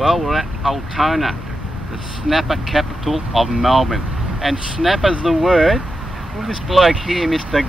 Well, we're at Altona, the snapper capital of Melbourne. And snapper's the word. Well, this bloke here, Mr.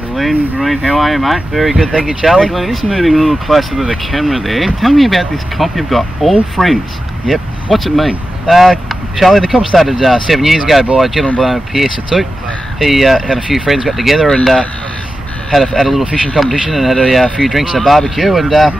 Glenn Greene, how are you, mate? Very good, thank you, Hey, Charlie. Glenn, just moving a little closer to the camera there. Tell me about this comp you've got, All Friends. Yep. What's it mean? Uh, Charlie, the comp started uh, seven years ago by a gentleman by the name of Pierre Satoot. He uh, and a few friends got together and uh, had, a, had a little fishing competition and had a uh, few drinks and a barbecue. And uh,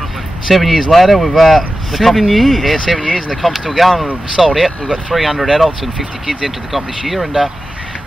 seven years later, we've uh, Seven years? Yeah, seven years, and the comp's still going. We've sold out. We've got 300 adults and 50 kids entered the comp this year, and uh,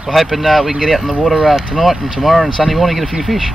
we're hoping uh, we can get out in the water uh, tonight and tomorrow and Sunday morning and get a few fish.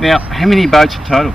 Now, how many boats in total?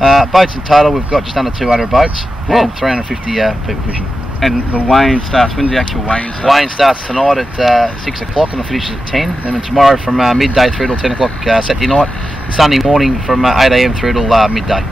Uh, boats in total, we've got just under 200 boats Whoa. and 350 uh, people fishing. And the weighing starts, when's the actual weighing start? Weighing starts tonight at uh, 6 o'clock and it finishes at 10. And then tomorrow from uh, midday through till 10 o'clock uh, Saturday night. Sunday morning from uh, 8am through till uh, midday.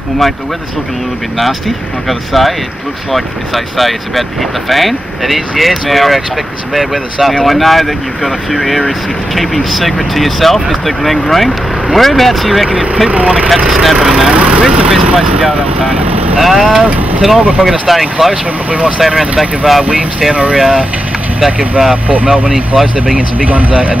Well, mate, the weather's looking a little bit nasty, I've got to say. It looks like, as they say, it's about to hit the fan. It is, yes. Now- we're expecting some bad weather this Now, I know that you've got a few areas you're keeping secret to yourself, Mr. Glenn Greene. Whereabouts do you reckon if people want to catch a snapper tonight, where's the best place to go at Altona? Uh, tonight we're probably going to stay in close. We, we might stand around the back of uh, Williamstown or uh, back of uh, Port Melbourne in close. They're bringing in some big ones uh, at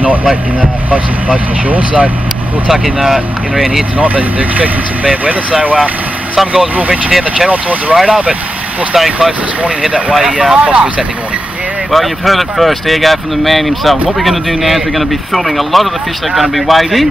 night late in the close, to, close to the shore. So we'll tuck in, uh, in around here tonight. They, they're expecting some bad weather. So uh, some guys will venture down the channel towards the radar, but we'll stay in close this morning and head that way uh, possibly Saturday morning. Well, you've heard it first. There you go from the man himself. What we're going to do now is we're going to be filming a lot of the fish that are going to be weighed in,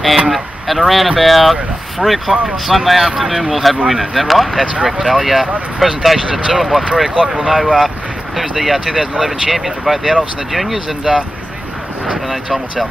and at around about three o'clock Sunday afternoon, we'll have a winner. Is that right? That's correct, Charlie. Uh, presentations at 2 and by 3 o'clock we'll know uh, who's the uh, 2011 champion for both the adults and the juniors and uh, and only time will tell.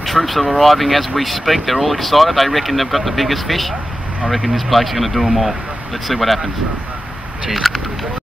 The troops are arriving as we speak. They're all excited. They reckon they've got the biggest fish. I reckon this bloke's going to do them all. Let's see what happens. Cheers.